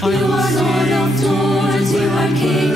You are Lord of lords, you are King.